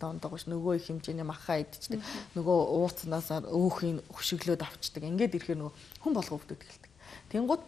дондогш нөгөө их хэмжээний махаа идчихдэг. Нөгөө ууцнаас өөхийг хөшөглөөд авчдаг. Ингээд ирэхээр нөгөө хүн болго өвдөд эхэлдэг. Тэнгууд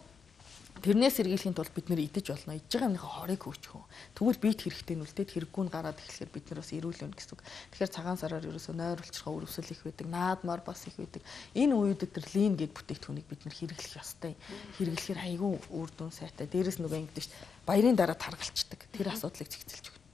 Тэрнээс сэргийлэхийн тулд бид нэр идэж болно. Идж байгаа юмныхаа хорыг хөөчихөө. Тэгвэл биет хэрэгтэй нүлтэд хэрэггүй нь гараад эхлэхээр бид нар бас эрүүлэн гэсэн үг. Тэгэхээр цагаан сараар ерөөсөө нойрлцохоо өрөвсөл их байдаг, наадмаар бас их байдаг. Энэ үеүд тэр лин гэд бүтээгдэхүүнийг бид нар хэрэглэх ёстой. Хэрэглэхээр айгүй үр дүн сайтай. Дээрээс нөгөө ингэдэж баярын дараа таргалцдаг. Тэр асуудлыг зэгцэлж өгнө.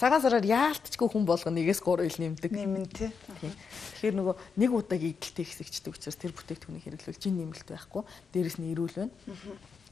Цагаан сараар яалтчгүй хүн болго нэгээс 3 ил нэмдэг. Нэмэн тий. Тэгэхээр нөгөө нэг удааг идэлтэй хэсэгчдэг учраас тэр бүтээгдэхүүнийг хэрэглүүл жин нэмэлт байхгүй. Дээрээс нь эрүүл байна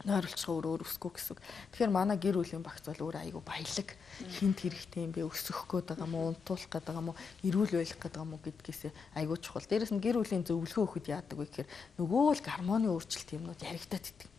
нойролцоо өөр өөр өсгөө гэсэн. Тэгэхээр манай гэр бүлийн багц бол өөр айгу баялаг хинт хэрэгтэй юм бэ өсөх гээд байгаа мó унтуулах гээд байгаа мó эрүүл байх гээд байгаа мó гэдгээс айгу чухал. Дээрэс нь гэр бүлийн зөвлөгөө өгөхөд яадаг вэ гэхээр нөгөө л гармоны өөрчлөлт юмнууд яригадаад идэг.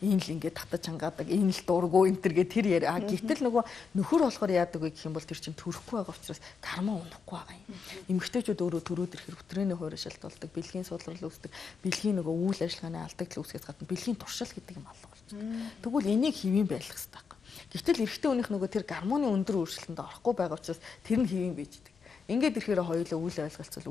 Энэ л ингээд татаж хангаадаг, энэ л дургу энэ төр гэ тэр яри. А гэтэл нөгөө нөхөр болохоор яадаг вэ гэх юм бол тэр чинь төрөхгүй байгаа учраас гармон унахгүй байгаа юм. Эмэгтэйчүүд өөрөө төрөөд ирэхээр хөтрээний хуурай шалтгаалдаг, бэлгийн суулрал үүсдэг, бэлгийн нөгөө үйл ажиллагааны алдагдал үүсгээс гадна бэлгийн туршил гэдэг юм алга Тэгвэл энийг хэвэн байлгах хэрэгтэй байхгүй. Гэвтэл эрэгтэй хүнийх нөгөө тэр гармоны өндөр өөрчлөлтөнд орохгүй байгаа учраас тэр нь хэвэн байждаг. Ингээд ирэхээр хоёулаа үйл ойлголцол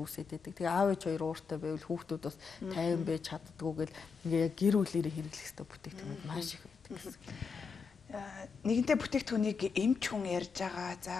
үүсээд байдаг. Тэгээ аав ээж хоёр ууртай байвал хүүхдүүд бас тайван байж чаддгүй гэл ингээ гэр бүлэрээ хэрэглэх хэрэгтэй бүтээгдэхүүнүүд маш их байдаг гэсэн. Нэгэнтээ бүтээгдэхүүнийг эмч хүн ярьж байгаа. За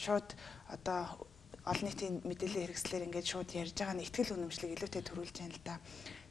шууд одоо олон нийтийн мэдээллийн хэрэгслэр ингээд шууд ярьж байгаа нь ихтгэл үнэмшлийг илүүтэй төрүүлж байна л да.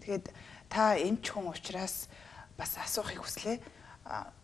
Тэгээд та эмч хүн учраас бас асуухыг хүслээ.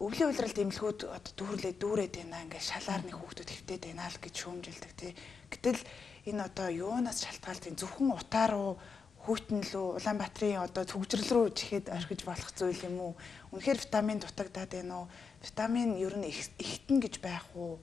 Өвлийн улиралд эмнэлгүүд одоо дүүрлээ дүүрээд байна ингээ шалаар нэг хүүхдүүд хөвтөөд байна л гэж шүүмжилдэг тий. Гэтэл энэ одоо юунаас шалтгаалт зөвхөн утаа руу хүйтэн лөө Улаанбаатарын одоо төгжрөл рүү чихээд орхиж болох зүйл юм уу? Үнэхээр витамин дутагдаад байна уу? Витамин ер нь ихтэн гэж байх уу?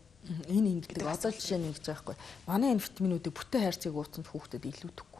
Энэ ингэдэг. Одоо жишээ нь ингэж байхгүй. Манай энэ витаминуудыг бүтэн хайрцаг ууцсан хүүхдэд илүүдэг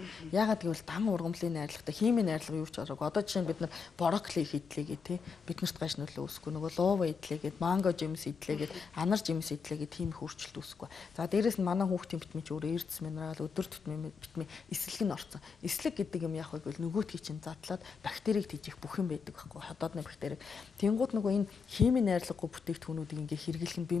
Яагаад гэвэл дан ургамлын найрлагатай химийн найрлага юу ч орог. Одоо жишээ нь бид нар брокколи идлээгээ тий биднэрт гаш нөлөө үүсэхгүй нөгөө луува идлээгээд манго жимс идлээгээд анар жимс идлээгээд тийм их өөрчлөлт үүсэхгүй. За дээрэс нь манай хүүхдийн битмич өөр эрдэс минерал өдөр тутмын битми эслэг нь орсон. Эслэг гэдэг юм яах вэ гэвэл нөгөөдгийг чинь задлаад бактерийг тийжих бүх юм байдаг байхгүй ходоодны бактери. Тэнгууд нөгөө энэ химийн найрлагагүй бүтээгдэхүүнүүдийг ингээ хэрэглэх нь бие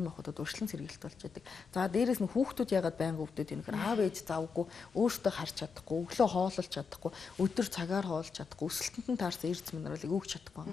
махбодод урьдчилан сэргийлт болж байдаг. За дээрэс нь хүүхдүүд ягаад байнга өвдөд юм гэхээр аав ээж завгүй өөртөө харж чадахгүй өглөө хооллож чадахгүй өдөр цагаар хоолж чадахгүй өсөлтөнд нь таарсан эрдэс минералыг өгч чадахгүй.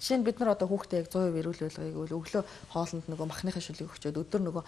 Жишээ нь бид нар одоо хүүхдээ яг 100% эрүүл байлгыг бол өглөө хоолнд нөгөө махныхаа шүлгийг өгчөөд өдөр нөгөө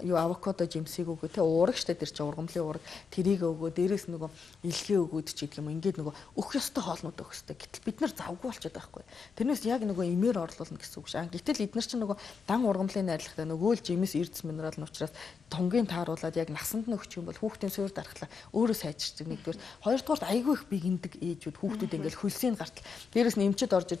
юу авокадо жимсийг өгөө те уураг штэ тэр чинь ургамлын уураг тэрийг өгөө дээрэс нөгөө илгээ өгөөд ч гэдэг юм ингээд нөгөө өөх ёстой хоолнууд өгөх ёстой. Гэтэл бид нар завгүй болчиход байхгүй. Тэрнээс яг нөгөө имээр орлуулна гэсэн үг шээ. Гэтэл эдгээр чинь нөгөө дан ургамлын найрлагатай нөгөө л жимс эрдэс минерал нь учраас тунгийн тааруулаад яг насанд нь өгчих юм бол хүүхдийн суурь дарахлаа өөрөө сайжирдаг нэгдүгээр. Хоёрдугаар айгүй их би гиндэг ээжүүд хүүхдүүд ингээл хөлсийг гартал дээрэс нь эмчэд орж ир.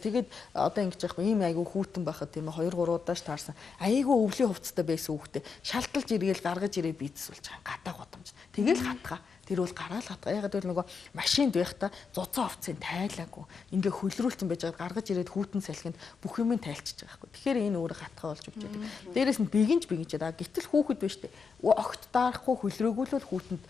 Тэгээд одоо ингэж яахгүй ийм айгүй хүүтэн байхад тийм 2 3 удаач таарсан. Айгүй өвлийн хувцастай байсан хүүхдээ шалталж иргээл гаргаж ирээ бийцсүүлж байгаа. Гадаа годамж тэгэл хатгаа Тэр бол гараал хатгаа. Ягаад гэвэл нөгөө машинд байхдаа зузаан овцын тайлаагүй. Ингээ хөлрүүлсэн байж байгаа гаргаж ирээд хүүтэн салхинд бүх юм тайлчиж байгаа хгүй. Тэгэхээр энэ өөр хатгаа болж өгч байдаг. Дээрээс нь бигинж бигинж байгаа. Гэтэл хүүхэд биш үү? Огт даарахгүй хөлрөөгөл бол хүүтэнд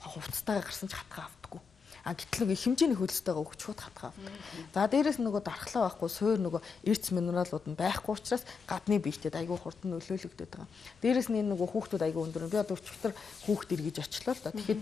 хувцастайгаа гарсан ч хатгаа автдаггүй. А гэтэл нэг хэмжээний хөлстэйгээ өгч шууд хатгаа. За дээрэс нь нөгөө дархлаа байхгүй суур нөгөө эрдэс минералууд нь байхгүй учраас гадны биетэд айгүй хурдан нөлөөлөгдөд байгаа. Дээрэс нь энэ нөгөө хүүхдүүд айгүй өндөр. Би одоо өчигдөр хүүхд эргэж очлоо л да. Тэгэхэд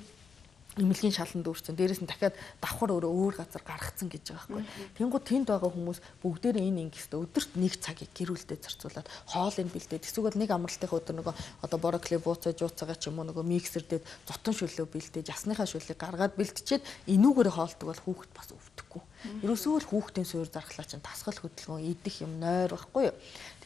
эмнэлгийн шалан дүүрсэн. Дээрээс нь дахиад давхар өөрөө өөр газар гаргацсан гэж байгаа байхгүй. Тэнгууд тэнд байгаа хүмүүс бүгдээр энэ ингэстэ өдөрт нэг цагийг гэрүүлдэ зарцуулаад хоолыг бэлдээд эсвэл нэг амралтын өдөр нөгөө одоо борокли бууцаа жууцаага ч юм уу нөгөө миксер дээр зотон шөлөө бэлдээд ясныхаа шөлийг гаргаад бэлтчихэд энүүгээр хоолдог бол хүүхэд бас өвдөхгүй. Ерөөсөө л хүүхдийн суур зархлаа чинь дасгал хөдөлгөөн идэх юм нойр байхгүй юу.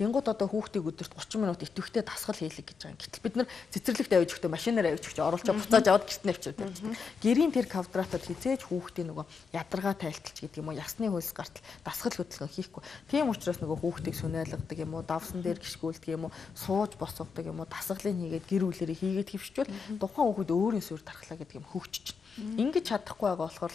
Тэнгууд одоо хүүхдийг өдөрт 30 минут итэвхтэй дасгал хийлэг гэж байгаа. Гэтэл бид нар цэцэрлэгт авиж өгтөө машинаар авиж өгч оруулчаа буцааж аваад гэрт навчаад тавьчихдаг. Гэрийн тэр квадратад хизээж хүүхдийн нөгөө ядаргаа тайлталч гэдэг юм уу ясны хөлс гартал дасгал хөдөлгөөн хийхгүй. Тийм учраас нөгөө хүүхдийг сүнайлгадаг юм уу давсан дээр гიშгүүлдэг юм уу сууж босгодог юм уу дасгалыг хийгээд гэр бүлэрээ хийгээд хөвчвөл тухайн хүүхэд өөрийн суурь дархлаа гэдэг юм хөгжиж Ингэж чадахгүй байгаа болохоор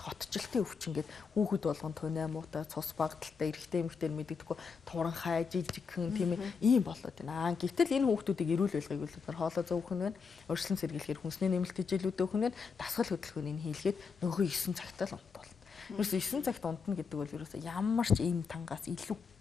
хотчлтын өвчин гээд хүүхэд болгон тунай муутай цус багталтай эрэгтэй эмэгтэй мэддэггүй туранхай жижигхэн тийм ийм болоод байна. Гэтэл энэ хүүхдүүдийг эрүүл байлгыг бол бид нар хоолоо зөөхөн байна. Өршлөн сэргийлэхээр хүнсний нэмэлт хичээлүүд өөхөн байна. Дасгал хөдөлгөөнийг хийлгээд нөгөө 9 цагтаа л унтбол. Ерөөсө 9 цагт унтна гэдэг бол ерөөсө ямар ч ийм тангаас илүү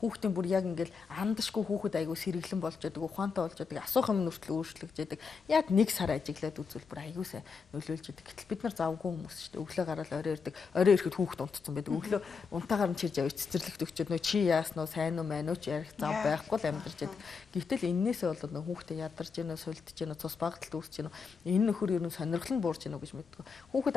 Хүүхдийн бүр яг ингээл андашгүй хүүхэд айгу сэргэлэн болж байдаг, ухаантай болж байдаг, асуух юм нүртэл өөрчлөгдөж байдаг. Яг нэг сар ажиглаад үзвэл бүр айгу сайн нөлөөлж байдаг. Гэтэл бид нар завгүй хүмүүс шүү дээ. Өглөө гараад орой ирдэг. Орой ирэхэд хүүхэд унтцсан байдаг. Өглөө унтаагаар нь чирж авч цэцэрлэгт өгчөөд нөө чи яаснаа сайн уу маань уу ч ярих зав байхгүй л амьдарч байдаг. Гэтэл эннээсээ болоод нөө хүүхдээ ядарч гэнэ, сулдж гэнэ, цус багталт үүсч гэнэ. Энэ нөхөр ер нь сонирхол нь буурч гэнэ гэж мэддэг. Хүүхэд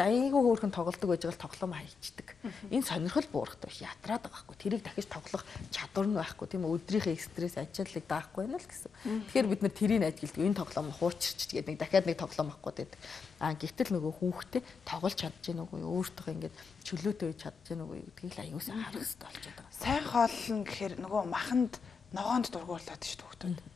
айгу хөөрхөн тоглодог байж байгаа л тоглоом хайчдаг. Энэ сонирхол буурахтай биш ятраад байгаа байхгүй. Тэрийг дахиж тоглох чадвар нь байхгүй тийм өдрийнхээ стресс ачааллыг даахгүй байна л гэсэн. Тэгэхээр бид нар тэрийг ажиглдаг. Энэ тоглоом хуучирч гэдэг нэг дахиад нэг тоглоом авахгүй байдаг. Аа гэтэл нөгөө хүүхдээ тоглож чадж гэнэ үгүй өөртөө ингээд чөлөөтэй байж чадж гэнэ үгүй гэдгийг л аюулсаа харах хэрэгтэй болчиход байгаа. Сайн хооллон гэхээр нөгөө маханд ногоонд дургуулад шүү дээ хүүхдүүд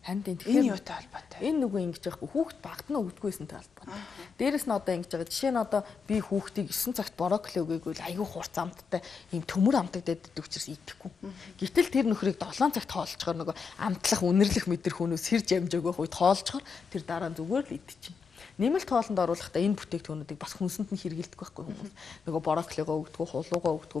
Харин тийм тэгэхээр энэ юутай холбоотой? Энэ нөгөө ингэж байхгүй хүүхд багтна өгдөггүйсэнтэй холбоотой. Дээрэс нь одоо ингэж байгаа. Жишээ нь одоо би хүүхдийг 9 цагт брокколи өгөөгөө айгүй хурц амттай ийм төмөр амтдаг дэддэг учраас идэхгүй. Гэтэл тэр нөхрийг 7 цагт хоолцохоор нөгөө амтлах үнэрлэх мэдэр хүнөөс сэрж амж өгөх үед хоолцохоор тэр дараа нь зүгээр л идчихнэ нэмэлт хоолнд оруулахдаа энэ бүтээгдэхүүнүүдийг бас хүнсэнд нь хэрэгэлдэг байхгүй хүмүүс. Нөгөө брокколигоо өгдөг, хулуугаа өгдөг,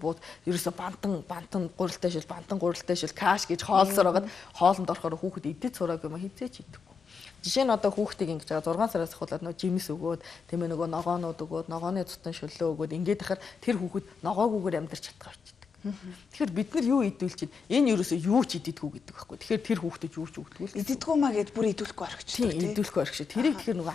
бууд ерөөсө бантан бантан гурилтай шил, бантан гурилтай шил каш гэж хоолсоор хагаад хоолнд орохоор хүүхэд идэт сураг юм хизээч идэхгүй. Жишээ нь одоо хүүхдийг ингэж байгаа 6 сараас ахуулаад нөгөө жимс өгөөд тийм ээ нөгөө ногоонууд өгөөд ногооны цутан шөлөө өгөөд ингээд ахаар тэр хүүхэд ногоогүйгээр амьдарч чадгаа авчи. Тэгэхээр бид нар юу идүүлж чинь энэ ерөөсөө юу ч идэгдэггүй гэдэг байхгүй. Тэгэхээр тэр хүүхдэд юу ч өгдөг л. Идэгдэггүй маа гэд бүр идүүлэхгүй орхиж. Тийм идүүлэхгүй орхиж. Тэрийг тэгэхээр нөгөө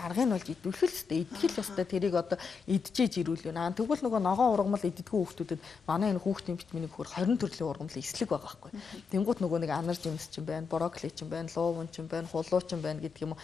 аргыг нь болж идүүлэх л хэвээр идэх л хэвээр тэрийг одоо идчихэж ирүүл байна. Тэгвэл нөгөө ногоон ургамал идэгдэггүй хүүхдүүдэд манай энэ хүүхдийн витамины хөр 20 төрлийн ургамал эслэг байгаа байхгүй. Тэнгуут нөгөө нэг анар жимс ч юм байна, брокколи ч юм байна, луувн ч юм байна, хулуу ч юм байна гэдэг юм уу.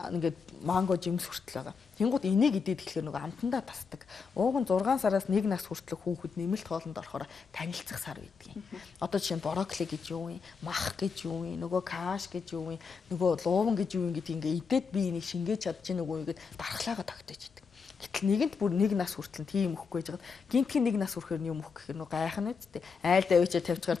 Ингээд манго жимс хүртэл байгаа. Тэнгууд энийг идээд эхлэхээр нөгөө амтандаа тасдаг. Ууг нь 6 сараас 1 нас хүртэл хүүхэд нэмэлт хоолнд орохоор танилцах сар байдгийг. Одоо жишээ нь брокколи гэж юу вэ? Мах гэж юу вэ? Нөгөө каш гэж юу вэ? Нөгөө лууван гэж юу вэ гэдэг ингээ идээд би энийг шингээж чадчих нүгөө гэд дархлаагаа тогтоож идэг. Гэтэл нэгэнд бүр нэг нас хүртэл тийм өхгүй байж байгаа. Гинтгийн нэг нас хүрэхээр юм өөх гэх нь гайхах нь үсттэй. Айл давичаа тавьчихаар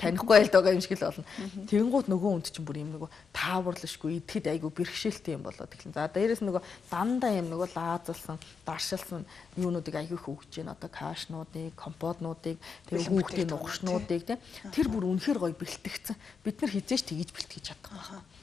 танихгүй айл байгаа юм шиг л болно. Тэнгууд нөгөө үнд чинь бүр юм нөгөө тааварлашгүй идэхэд айгүй бэрхшээлтэй юм болоод эхлэн. За дээрэс нөгөө дандаа юм нөгөө лаазалсан, даршилсан юунуудыг айгүй хөвгөж байна. Одоо кашнуудыг, компотнуудыг, тэр хүүхдийн нугшнуудыг тийм тэр бүр үнэхээр гоё бэлтгэгдсэн. Бид нар хизээш тгийж бэлтгэж чадахгүй.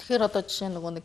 Тэгэхээр одоо жишээ нөгөө нэг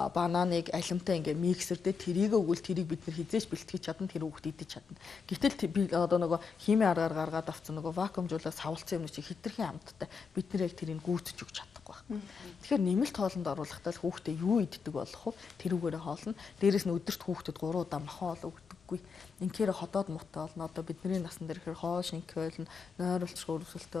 бананыг алимтай ингээ миксер дээр тэрийг өгвөл тэрийг бид нар хизээж бэлтгэж чадна тэр хүүхд идэж чадна. Гэтэл би одоо нөгөө химийн аргаар гаргаад авсан нөгөө вакуумжуулаад савлцсан юм чи хитрхийн амттай бид нар яг тэрийг гүйцэж өгч чадахгүй байна. Тэгэхээр нэмэлт хоолнд оруулахдаа хүүхдээ юу иддэг болох вэ? Тэрүүгээрээ хоолно. Дээрээс нь өдөрт хүүхдэд 3 удаа махан хоол өгдөггүй инхээр ходоод муутай болно. Одоо бидний насан дээр ихэр хоо шинх байлна, нойруулчгүй өрсөлтөй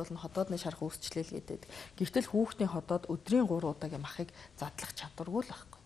болно. Ходоодны шарх үүсчлэл гэдэг. Гэвтэл хүүхдийн ходоод өдрийн 3 удаагийн махыг задлах чадваргүй л байхгүй.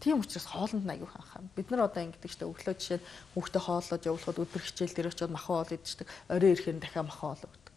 Тийм учраас хоолнд нь аягүй ханхаа. Бид нар одоо ингэдэг чинь өглөө жишээ хүүхдээ хооллож явуулахад өдөр хичээл дээр очиод махан хоол идчихдэг. Орой ирэхээр дахиад махан хоол өгдөг.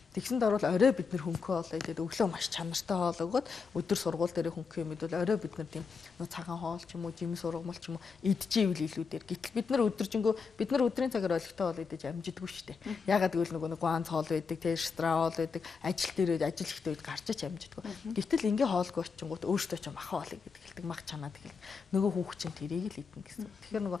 Тэгсэнд орвол орой бид нэр хөнгөө олоо тэгээд өглөө маш чанартай хоол өгөөд өдөр сургууль дээр хөнгөө юм идвэл орой бид нар тийм цагаан хоол ч юм уу жимс ургамал ч юм уу идчихийвэл илүү дээр. Гэтэл бид нар өдөржингөө бид нар өдрийн цагаар олигтой хоол идэж амжидгүй шүү дээ. Ягаад гэвэл нөгөө нэг ганц хоол байдаг, тэр стравол байдаг, ажил дээр ажил ихтэй үед гарч ич амжидгүй. Гэтэл ингээ хоолгүй очингууд өөртөө ч мах хоол гэдэг хэлдэг мах чанаад эхэл. Нөгөө хүүхд чинь тэрийг л идэн гэсэн. Тэгэхээр нөгөө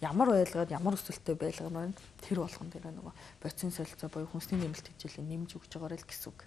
ямар байлгаад ямар өсөлттэй байлгаа маань тэр болгон дээр нөгөө боцин солилцоо буюу хүнсний нэмэлт хичээлийн нэмж өгч байгаарай л гэсэн үг.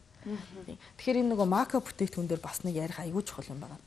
Тэгэхээр энэ нөгөө мака бүтээгдэхүүн дээр бас нэг ярих аягүй чухал юм байна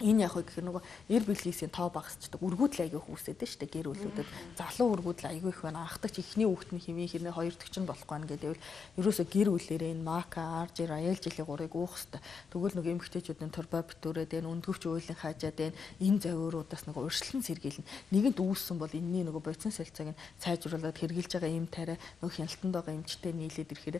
энэ яг гэх нөгөө эр бэлгийсийн тоо багасчдаг үргүүдл айгүй хүүсэд нь штэ гэр бүлүүдэд залуу үргүүдл айгүй их байна анхдагч ихний хүүхдний хэмээ хэрнээ хоёр дахь ч болохгүй байна гэдэг. Ерөөсө гэр бүлэрээ энэ мака арж аял жилийн гурыг уух хэвээр. Тэгвэл нөгөө эмгтээчүүдийн турба битүүрээд энэ өндгөвч үйлэн хаажаад энэ энэ завиуруудаас нөгөө урьдчилан сэргийлнэ. Нэгэнд үүссэн бол энэний нөгөө бодис солилцоог нь сайжруулад хэрэгжилж байгаа юм тариа нөгөө хяналтанд байгаа эмчтэй нийлээд ирэхээр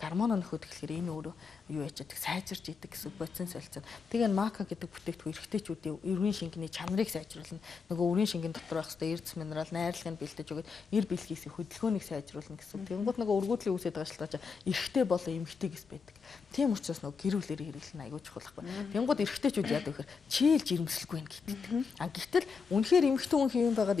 гормон нөхөд эхлэхээр энэ өөрөө юу яж чаддаг сайжирж идэг гэсэн бодис солилцоо. Тэгээ мака гэдэг бүтээгдэхүүн эргэтэй эмэгтэйчүүдийн өрийн шингэний чанарыг сайжруулна. Нөгөө өрийн шингэн дотор байх хэвээр эрдэс минерал найрлагыг бэлдэж өгöd эр бэлгийсийн хөдөлгөөнийг сайжруулна гэсэн. Тэнгууд нөгөө өргөдлийн үсэд байгаа шалтгаан эрэгтэй болон эмэгтэй гэс байдаг. Тийм учраас нөгөө гэр бүлээр хэрэглэн аягүй чухал байхгүй. Тэнгууд эрэгтэйчүүд яадаг вэхээр чийл жирэмслэхгүй байх гэдэг. А гэтэл үнэхээр эмэгтэй хүн хэвэн байгаад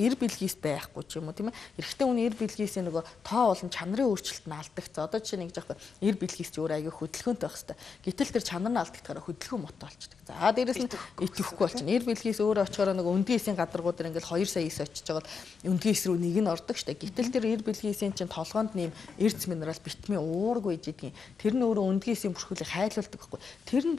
эр бэлгийс байхгүй ч юм уу тийм ээ. Эрэгтэй хүн эр бэлгийсийн нөгөө тоо болон чанарын өөрчлөлт нь алдагцсан. Одоо жишээ нэг жаахгүй эр бэлгийс ч өөр аягүй хөдөлгөөнтэй байх хэвээр. Гэтэл тэр чанар нь алдагдахаараа хөдөлгөөн мот болчихдог. За дээрэс нь итгэхгүй болчихно. Эр бэлгийс өөрөө очихоор нэг өндгийсийн гадаргууд дэр ингээл 2 сая 9 очиж байгаа өндгийс рүү нэг нь ордог штэ. Гэтэл тэр эр бэлгийсийн чинь толгоонд нэм эрдэс минерал витамин уургүй ижидгийн. Тэр нь өөрөө өндгийсийн бүрхүүлийг хайлуулдаг байхгүй. Тэр нь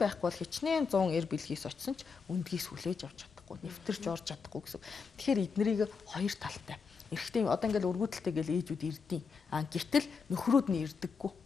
байхгүй бол хичнээн 100 эр бэлгийс очсон ч өндгийс хүлээж авч чадахгүй. Нэвтэрч орж чадахгүй гэсэн. Тэгэхээр эднэрийг хоёр талтай. Эрэгтэй одоо ингээл өргөдөлтэй гэл ээжүүд ирдیں۔ А гэтэл нөхрүүд нь ирдэггүй.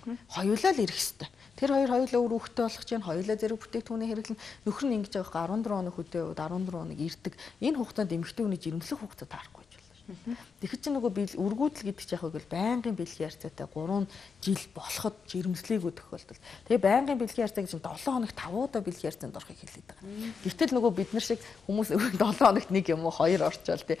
Хоёулаа л ирэх хэвээр. Тэр хоёр хоёулаа өөр хүүхдтэй болох чинь хоёулаа зэрэг бүтээгдэхүүнээ хэрэглэн нөхөр нь ингэж байгаа 14 хоног хөдөө 14 хоног ирдэг. Энэ хугацаанд эмэгтэй хүний жирэмслэх хугацаа таарахгүй Тэгэхэд чи нөгөө бил үргүүдэл гэдэг чи яг бол байнгын бэлгийн харьцаатай 3 жил болоход жирэмслээгүү тохиолдол. Тэгээ байнгын бэлгийн харьцаа гэж 7 хоног 5 удаа бэлгийн харьцаанд орохыг хэлээд байгаа. Гэвтэл нөгөө бид нар шиг хүмүүс 7 хоногт нэг юм уу хоёр орчоол тий.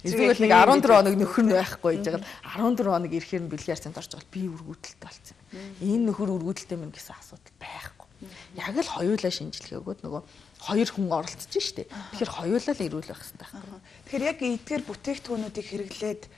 Эсвэл нэг 14 хоног нөхөр нь байхгүй гэж байгаа 14 хоног ирэхээр нь бэлгийн харьцаанд орж байгаа би үргүүдэлтэй болсон. Энэ нөхөр үргүүдэлтэй мэн гэсэн асуудал байхгүй. Яг л хоёулаа шинжилгээ өгөөд нөгөө хоёр хүн оролцож штэ. Тэгэхээр хоёулаа л ирүүл байх хэрэгтэй байхгүй. Тэгэхээр яг эдгээр бүтээгдэхүүнүүдийг хэрэглээд э,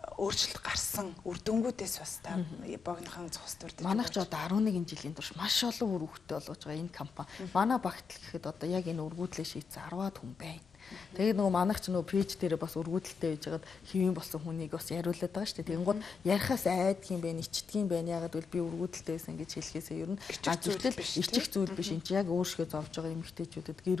өөрчлөлт гарсан үр дүнгуудээс бас та богинохон цус дурдж Манайх ч одоо 11 жилийн турш маш олон үр хөвгтэй болгож байгаа энэ компани. Манай багтл гэхэд одоо яг энэ үргүүдлээ шийдсэн 10-аад хүн байна. Тэгээд нөгөө манайх ч нөгөө пэйж дээр бас өргүүдэлтэй байж байгаад хэвэн болсон хүнийг бас яриулаад байгаа шүү дээ. Тэнгууд ярихаас айдгийн байх, ичдгийн байх. Ягаад гэвэл би өргүүдэлтэй байсан гэж хэлхээсээ ер нь ажиглал ичих зүйл биш. Чинь яг өөрсгөө зовж байгаа эмэгтэйчүүдэд гэр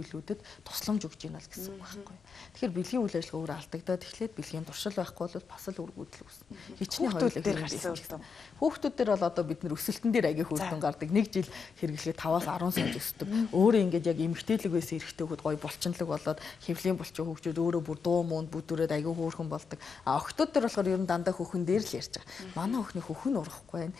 бүлүүдэд тусламж өгч ийн бол гэсэн үг байхгүй. Тэгэхээр бэлгийн үйл ажиллагаа өөр алдагдаад эхлээд бэлгийн туршил байхгүй бол бас л өргүүдэл үүснэ. Хичнээн хоёулаа дээр гарсан. Хүүхдүүд дээр бол одоо бид нэр өсөлтөн дээр агийн хөлтөн гардаг. Нэг жил хэрэглэхэд 5-аас 10 сая өсдөг. Өөрөө ингээд яг эмэгтэйлэг байсан эрэгтэй хүүд гоё булчинлаг болоод хөвлийн булчин хөгжөөд өөрөө бүр дуу муунд бүдүрээд агийн хөөрхөн болдог. А охтууд дээр болохоор ер нь дандаа хөхөн дээр л ярьж байгаа. Манай өхний хөхөн урахгүй байна.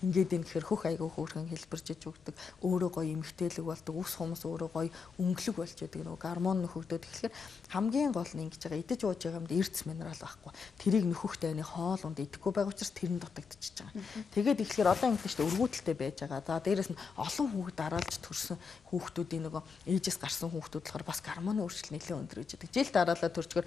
Ингээд энэ гэхэр хөх агийн хөөрхөн хэлбэржиж өгдөг. Өөрөө гоё эмэгтэйлэг болдог. Үс хүмүүс өөрөө гоё өнгөлөг болж байдаг. Нөгөө гормон нөхөгдөд тэгэхээр хамгийн гол нь ингэж байгаа идэж ууж байгаа юмд эрдэс минерал байхгүй. Тэрийг нөхөхтэй аны хоол унд идэхгүй байгаа учраас тэр нь дутагдчихж байгаа. Тэгээд ихлээр одоо юм шүү дээ өргүүдэлтэй байж байгаа. За дээрэс нь олон хүүхэд дараалж төрсэн хүүхдүүдийн нөгөө ээжээс гарсан хүүхдүүд болохоор бас гормоны өөрчлөлт нэлээд өндөр. Өнөөдөр гэж байдаг. Жил дараалал төрчгөр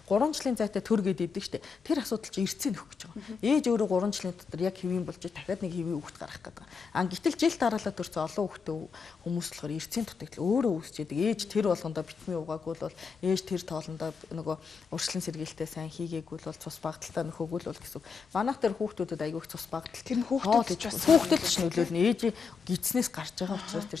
3 жилийн зайтай төр гэдэг идэг штэ. Тэр асуудал чи эртсээ нөхөх гэж байгаа. Ээж өөрөө 3 жилийн дотор яг хэвийн болж дахиад нэг хэвийн хүүхэд гарах гэдэг. А гэтэл жил дараалал төрсөн олон хүүхдээ хүмүүс болохоор эртсийн дутагдал өөрөө үүсч яадаг. Ээж тэр болгондоо битмийн угаагүй бол ээж тэр тоолондоо нөгөө урьдчилан сэргээлтээ сайн хийгээгүй бол цус багталтаа нөхөөгүй бол гэсэн. Манайх тэр хүүхдүүдэд айгүйх цус багтал. Тэр нь хүүхдэд ч хүүхдэд ч нөлөөлнө. Ээж гидснээс гарч байгаа учраас тэр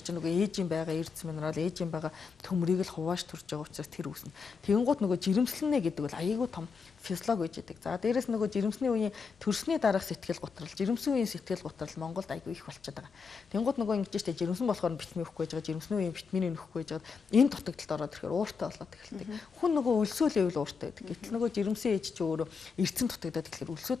чинь нөгөө ээжийн байгаа эрдэс минерал ээжийн байгаа төмрийг л хувааж төрж байгаа учраас тэр үүснэ. Тэнгууд нөгөө жирэмслэнэ гэдэг бол аягүй том физиологи гэж яддаг. За дээрэс нөгөө жирэмсний үеийн төрсний дараах сэтгэл готрол, жирэмсэн үеийн сэтгэл готрол Монголд айгүй их болчиход байгаа. Тэнгууд нөгөө ингэж штэ жирэмсэн болохоор витамин өгөхгүй байгаа, жирэмсний үеийн витаминыг өгөхгүй байгаа. Энэ дутагдалд ороод ирэхээр ууртай болоод эхэлдэг. Хүн нөгөө өлсөөлөөл ууртай байдаг. Гэтэл нөгөө жирэмсэн ээж чи өөрөө эрдсэн дутагдаад тэгэхээр өлсөд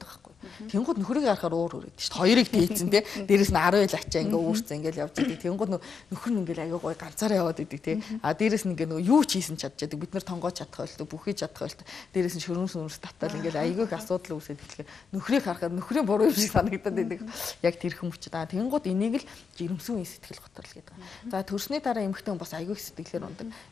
байгаа байхгүй. Тэнгууд нөхрийг харахаар уур өрөөд штэ. Хоёрыг тээцэн те. Дээрэс нь 10 ил ачаа ингээ уурцсан ингээл явж идэг. Тэнгууд нөхөр нь ингээл аягүй гой ганцаараа яваад идэг те. А дээрэс нь ингээ нөгөө юу ч хийсэн чадчихдаг. Бид нар тонгоо чадах байлтай, бүхий чадах байлтай. Дээрэс нь шөрөн сүнс татал ингээл айгүй их асуудал үүсээд эхлэхээр нөхрийг харахаар нөхрийн буруу юм шиг санагдаад байдаг. Яг тэр хүмүүчд аа тэнгууд энийг л жирэмсэн үе сэтгэл готрол гэдэг. За төрсний дараа эмэгтэй хүн бас айгүй их сэтгэлээр ундаг.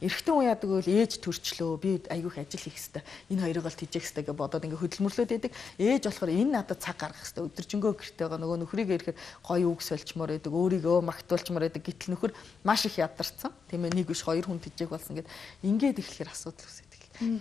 Эрэгтэй хүн яадаг вэ? Ээж төрчлөө. Би айгүй их ажил хийх хэрэгтэй. Энэ хоёрыг бол тижээх хэрэгтэй гэж бодоод ингээ хөдөлмөрлөөд байдаг. Ээж болохоор энэ надад цаг гаргах хэрэгтэй. Өдөржингөө гэртээ байгаа нөгөө нөхрийг ирэхээр гоё үг сольчмоор байдаг. Өөрийгөө магтуулчмаар байдаг. Гэтэл нөхөр маш их ядарсан. Тийм ээ нэг биш хоёр хүн тижээх болсон гэд ингээд ихлэхэр асуудал үүсэж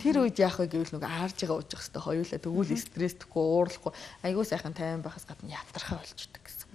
Тэр үед яах вэ гэвэл нөгөө аарж байгаа уучих хэвээр хоёулаа тэгвэл стресстгүй уурлахгүй айгуу сайхан тайван байхаас гадна ятрахаа болчдөг гэсэн.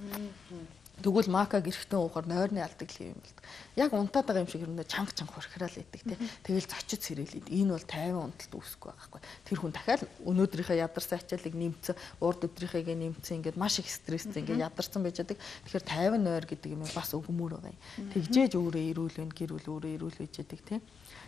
Тэгвэл мака гэрхтэн уухаар нойрны алдагл юм бол яг унтаад байгаа юм шиг юм чанга чанга хорхирал идэг тий. Тэгэл зочид сэрээлээд энэ бол тайван унталт үүсэхгүй байхгүй. Тэр хүн дахиад өнөөдрийнхээ ядарсан ачаалыг нэмцэн, урд өдрийнхээгээ нэмцэн ингээд маш их стресстэй ингээд ядарсан байж байгаа. Тэгэхээр тайван нойр гэдэг юм бас өгмөр байгаа юм. Тэгжээж өөрөө ирүүл вэ, гэр бүл өөрөө ирүүл байж байгаа тий.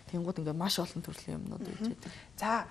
Тэнгууд ингээд маш олон төрлийн юмнууд байж байдаг. За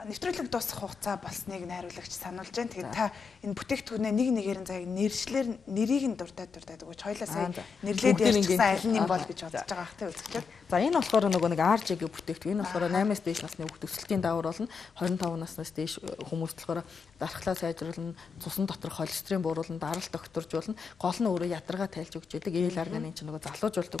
нэвтрүүлэг дуусах хугацаа болсныг найруулагч сануулж байна. Тэгээд та энэ бүтээгдэхүүнээ нэг нэгээр нь заяг нэршлэр нэрийг нь дуртаад дуртаад өгөөч. Хоёлаа сая нэрлээд ярьчихсан аль нь юм бол гэж бодож байгаа хэ үзэгчд. За энэ болохоор нөгөө нэг RJ гэх бүтээгдэхүүн. Энэ болохоор 8-аас дээш насны хүүхд өсөлтийн даавар болно. 25 наснаас дээш хүмүүс болохоор дархлаа сайжруулна, цусан доторх холестерин бууруулна, даралт докторжуулна. Гол нь өөрөө ядаргаа тайлж өгч яадаг. Ээл арганы чинь нөгөө залуужуулдаг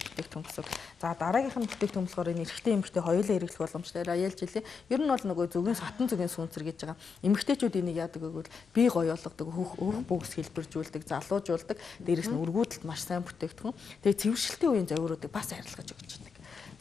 бүтээгдэхүүн гэсэн. За дараагийнх нь бүтээгдэхүүн болохоор энэ эрэгтэй эмэгтэй хоёулаа хэрэглэх боломжтой. Аяалж илээ. Ер нь бол нөгөө зөвгийн хатан зүгийн сүнцэр гэж байгаа. Эмэгтэйчүүд энийг яадаг гэвэл бие гоё болгодог, хөх өөх бүгс хэлбэржүүлдэг, залуужуулдаг. Дээрээс нь өргүүдэлд маш сайн бүтээгдэхүүн. Тэгээ цэвэршилтийн үеийн завируудыг бас арилгаж өгч байна.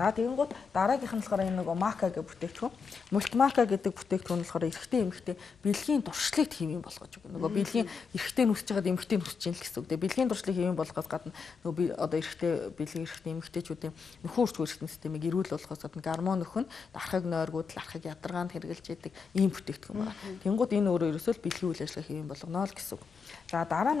За тэгэнгүүт дараагийнх нь болохоор энэ нөгөө мака гэх бүтээгдэхүүн. Мультимака гэдэг бүтээгдэхүүн болохоор эрэгтэй эмэгтэй бэлгийн дуршлыг хиймийн болгож өгнө. Нөгөө бэлгийн эрэгтэй нүсэж байгаад эмэгтэй нүсэж чинь л гэсэн үг. Тэгээ бэлгийн дуршлыг хиймийн болгохоос гадна нөгөө би одоо эрэгтэй бэлгийн эрэгтэй эмэгтэйчүүдийн нөхөрч хүрхтэн системийг эрүүл болгохоос гадна гормон нөхөн архаг нойргууд архаг ядаргаанд хэрэгжилж яадаг ийм бүтээгдэхүүн байна. Тэнгууд энэ өөрөө ерөөсөө л бэлгийн үйл ажиллагаа хиймийн болгоно л гэсэн үг. За дараа нь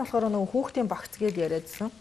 болохоор нөгөө хүүхдийн багц гээд яриадсан.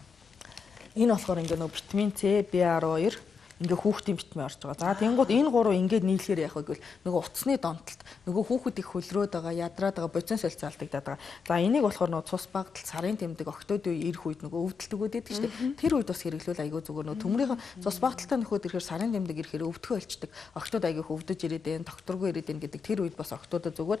Энэ болохоор ингээ нөгөө витамин С, B12 ингээ хүүхдийн битмээ орж байгаа. За тэнгууд энэ гурав ингээд нийлэхээр яах вэ гэвэл нөгөө утасны донтолт нөгөө хүүхэд их хөлрөөд байгаа, ядраад байгаа, бодис солилцоо алдагдаад байгаа. За энийг болохоор нөгөө цус багтал, сарын тэмдэг, октод үе ирэх үед нөгөө өвдөлт өгөөд байдаг шүү дээ. Тэр үед бас хэрэглүүл айгүй зүгээр нөгөө төмрийн цус багталтай нөхөд ирэхээр сарын тэмдэг ирэхээр өвдгөө олчдаг. Октод айгүй өвдөж ирээд байна, докторгүй ирээд байна гэдэг тэр үед бас октодод зүгээр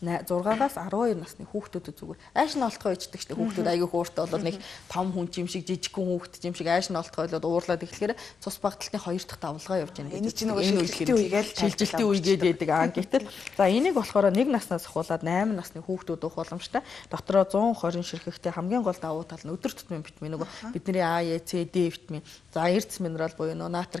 6-аас 12 насны хүүхдүүдэд зүгээр айш нь олтгоо ичдэг шүү дээ. Хүүхдүүд айгүй хууртай бол нэг том хүн юм шиг жижиг хүн хүүхд юм шиг айш нь олтгоо болоод уурлаад эхлэхээр цус багталтын хоёр дахь давлгаа явж байна. Энэ чинь нөгөө шилжилтийн үегээл шилжилтийн үегээд яадаг. Аа гэтэл за энийг болохоор нэг наснаас ахуулаад 8 насны хүүхдүүд уух боломжтой. Дотроо 120 ширхэгтэй хамгийн гол давуу тал нь өдөр тутмын витамин нөгөө бидний А, Е, С, Д витамин. За эрдэс минерал буюу нөгөө натр,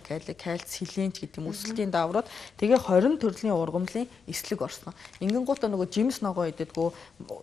калий, кальц, селенч гэдэг юм өсөлтийн дааврууд тэгээ 20 төрлийн ургамлын эслэг орсон. Ингэнгуутаа нөгөө жимс ногоо идэггүй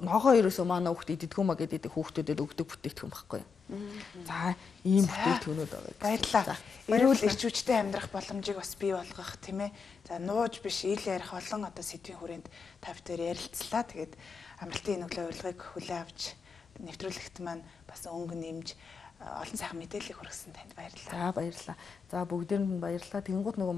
ногоо ерөөсөө манай хүүхд идэггүй маа гэдэг хүүхдүүдэд өгдөг бүтээгдэхүүн байхгүй юу? За ийм бүтээгдэхүүнүүд байгаа. Баярлалаа. Эрүүл эрчүүчтэй амьдрах боломжийг бас бий болгох тийм ээ. За нууж биш ил ярих олон одоо сэдвийн хүрээнд та бүхэн ярилцлаа. Тэгээд амралтын нүглээ урилгыг хүлээн авч нэвтрүүлэгт маань бас өнгө нэмж олон сайхан мэдээлэл хүргэсэн танд баярлалаа. За баярлалаа. За бүгдээр нь баярлалаа. Тэнгууд нөгөө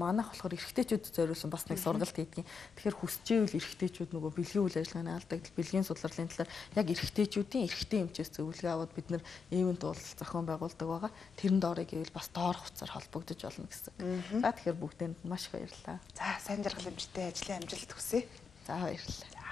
манайх болохоор эрэгтэйчүүд зориулсан бас нэг сургалт хийдгийн. Тэгэхээр хүсчээвэл эрэгтэйчүүд нөгөө бэлгийн үйл ажиллагааны алдагдал, бэлгийн судлалын талаар яг эрэгтэйчүүдийн эрэгтэй эмчээс зөвлөгөө аваад бид нэр ивент уулзалт зохион байгуулдаг байгаа. Тэрэнд орё гэвэл бас доор хуцаар холбогдож болно гэсэн. За тэгэхээр бүгдээнд маш их баярлалаа. За сайн жаргал эмчтэй ажлын амжилт хүсье. За баярлалаа.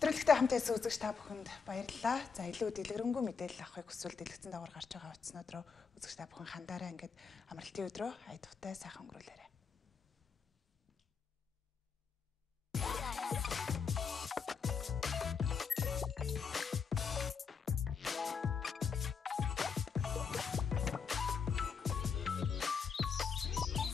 Нэвтрүүлэгтэй хамт байсан үзэгч та бүхэнд баярлалаа. За илүү дэлгэрэнгүй мэдээлэл авахыг хүсвэл дэлгэцэн дагаар гарч байгаа утаснууд руу үзэгч та бүхэн хандаараа ингээд амралтын өдрөө ая тухтай сайхан өнгөрүүлээрэй.